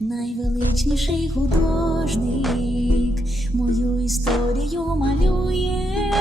найвеличніший художник мою історію малює,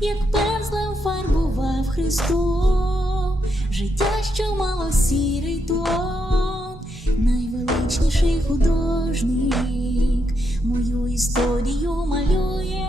як пензлем фарбував Христом, життя, що мало сірий тон, найвеличніший художник мою історію малює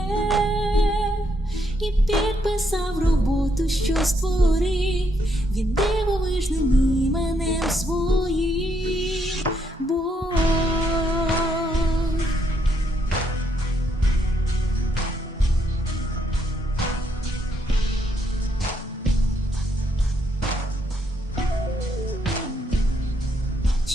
і підписав роботу, що створив. Він дивовижним іменем своїм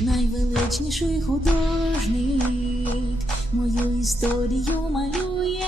найвеличніший художник мою історію малює,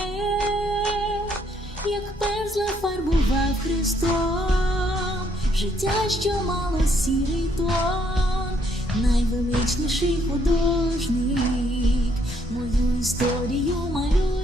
як пензлем фарбував Христом, життя, що мало сірий тон, найвеличніший художник мою історію малює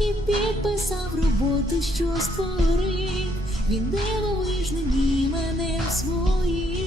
і підписав роботу, що створив. Він дивовижним іменем своїм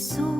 Ісусе,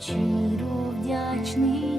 Щиро вдячний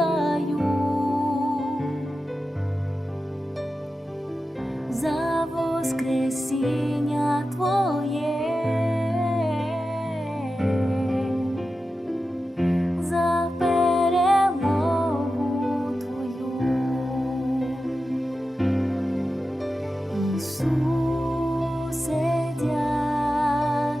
Ісусе, дякую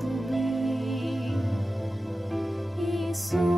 тобі. Ісусе,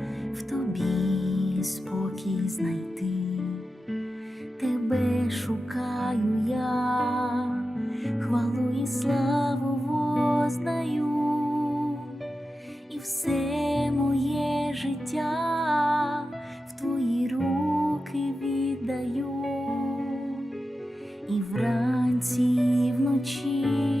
вранці, і вночі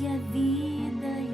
я віддаю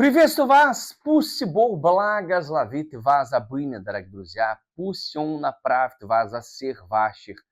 Приветствую вас! Пусть Бог благословит вас обильно, дорогие друзья. Пусть Он направит вас о всех ваших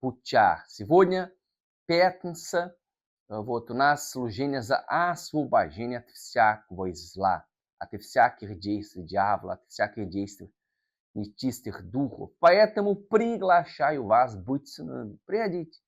путях. Сегодня пятница, вот у нас служение за освобождение от всякого зла, от всяких действий дьявола, от всяких действий нечистых духов. Поэтому приглашаю вас быть с нами. Приходите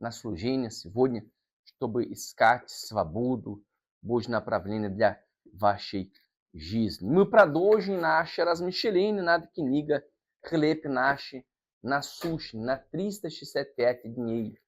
на служение сегодня, чтобы искать свободу, Божье направление для вашей жизни. Мы продолжим наше размышление над книгой «Хлеб наши насущный» на 365 дней.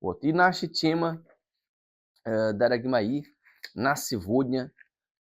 Вот. И наша тема, э, дорогие мои, на сегодня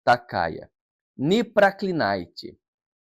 такая. Не проклинайте,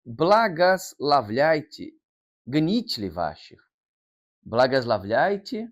благословляйте гонителей ваших. Благословляйте,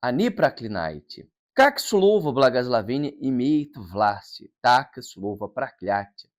а не проклинайте. Как слово благословения имеет власть, так и слово проклятие.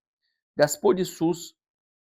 Господь Иисус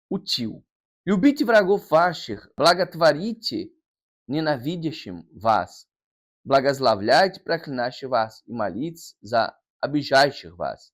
учил. Любите врагов ваших, благотворите ненавидящим вас, благословляйте проклинающих вас и молитесь за обижающих вас.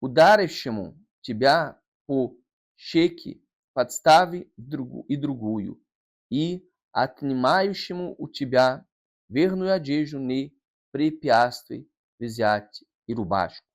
Ударившему тебя по щеке подстави другу, и другую, и отнимающему у тебя верную одежду не препятствий взять и рубашку.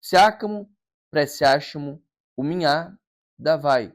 Всякому просящему у меня давай,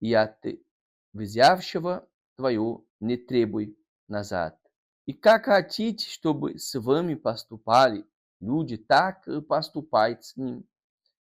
и от взявшего твое не требуй назад. И как хотите, чтобы с вами поступали люди, так и поступайте с ним.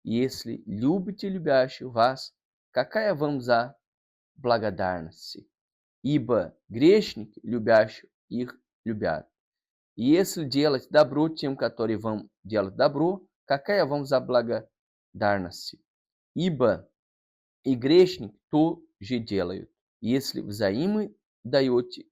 Если любите любящих вас, какая вам за благодарность? Ибо грешники, любящих их, любят. И если делать добро тем, которые вам делают добро, какая вам за благодарность? Ибо и грешник то же делают. Если взаимы даете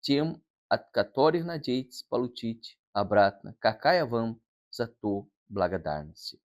тем, от которых надеетесь получить обратно, какая вам за то благодарность?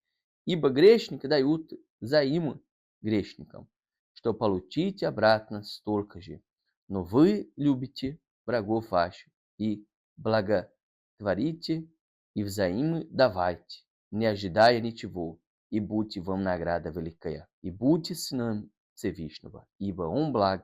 Ибо грешники дают взаимы грешникам, что получить обратно столько же. Но вы любите врагов ваших и благотворите Tvarite, Ivzaim, Davait, Neajidai, e Ibut, Vam Nagrada, Velikaya, Ibut, Sinam, Sevishnava, Iba, ne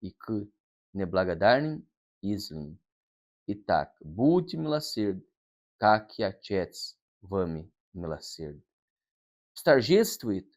Ik, Neblagadarnim, Islim, Itak, But, Milacerd, kakia Achets, Vami, Milacerd. Stargestuit,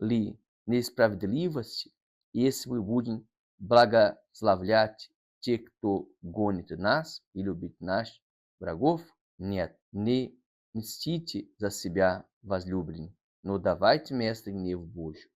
Li, Nespravedlivasti, Esvi, Budin, Blagaslavliat, Tektogonit, Nas, Ilubit, nas врагов? Нет, не мстите за себя, возлюбленные, но давайте место гневу Божию,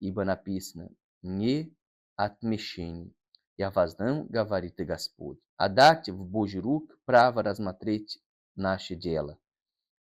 ибо написано «не отмещение». Я воздам, говорит и Господь. Отдайте в Божьи рук право рассмотреть наше дело.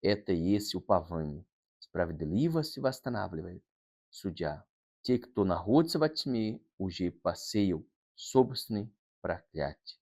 Это есть упование. Справедливость восстанавливает судья. Те, кто находится во тьме, уже посеял собственный проклятие.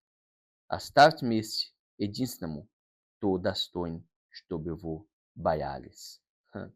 Оставьте месть единственному, кто достоин, чтобы его боялись. Ха.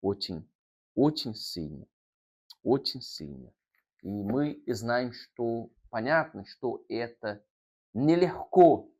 Очень, очень сильно, очень сильно. И мы знаем, что понятно, что это нелегко,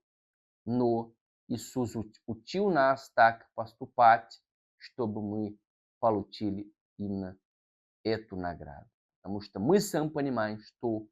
но Иисус уч- учил нас так поступать, чтобы мы получили именно эту награду. Потому что мы сами понимаем, что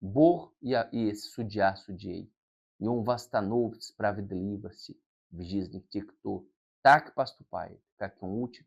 Бог я- есть судья судей, и Он восстановит справедливость в жизни тех, кто так поступает, как Он учит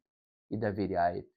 и доверяет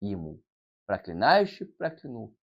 Ему. Проклинающий прокляну,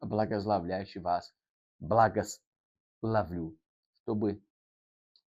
благословляющий вас благословлю. Чтобы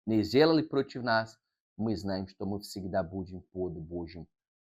не сделали против нас, мы знаем, что мы всегда будем под Божьим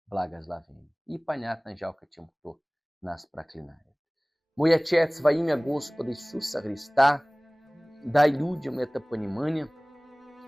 благословением. И понятно, жалко тем, кто нас проклинает. Мой Отец, во имя Господа Иисуса Христа, дай людям это понимание,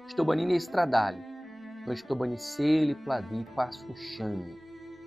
чтобы они не страдали, но чтобы они сеяли плоды послушания.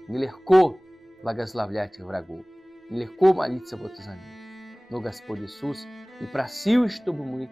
Нелегко благословлять врагов, нелегко молиться вот за них. Но Господь Иисус и просил, чтобы мы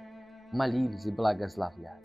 молились и благословляли.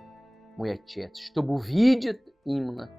Мой Отец, чтобы увидеть именно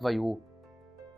Твою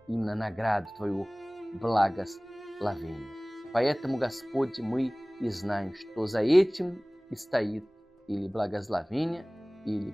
именно награду, Твою благословение. Поэтому, Господь, мы и знаем, что за этим и стоит или благословение, или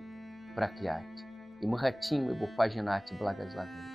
проклятие. И мы хотим его пожинать благословение.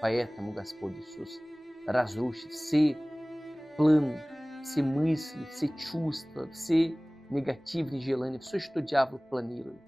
Поэтому, Господь Иисус, разрушит все планы, все мысли, все чувства, все негативные желания, все, что дьявол планирует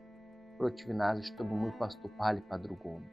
против нас, чтобы мы поступали по-другому.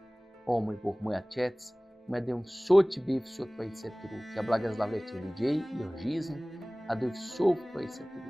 О, мой Бог, мой Отец, мы отдаем все Тебе и все в Твои святые руки. Я благословляю этих людей, их жизнь, отдаю все в Твои святые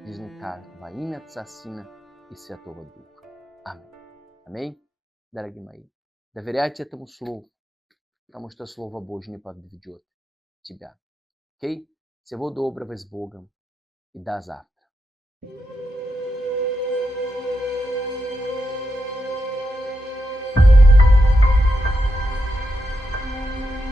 руки. Жизнь каждого во имя Отца, Сына и Святого Духа. Аминь. Аминь, дорогие мои. Доверяйте этому Слову, потому что Слово Божье не подведет тебя. Окей? Всего доброго с Богом и до завтра.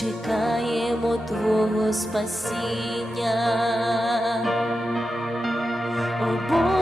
Чекаємо Твого спасіння. О Боже,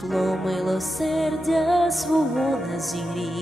тепло милосердя свого назірі.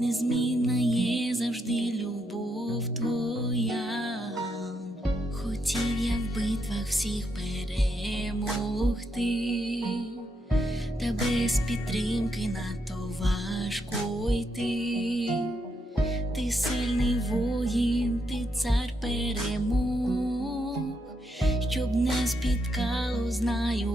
незмінна є завжди любов твоя, хотів я в битвах всіх перемогти, та без підтримки на